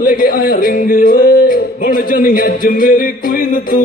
लेके आया रिंग ओए बन जनी अज मेरी क्वीन तू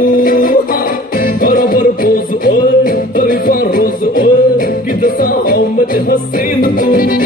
बराबर पोज ओए तरीफा रोज ओए कि दसा हाउ मच हसीन तू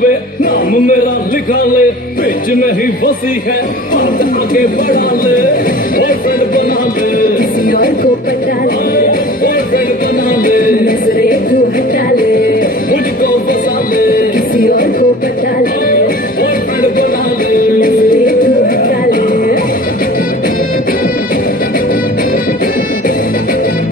पे नाम मेरा लिखा ले बीच में ही बसी है आगे बढ़ा ले। और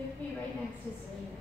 You'll be right next to Selena.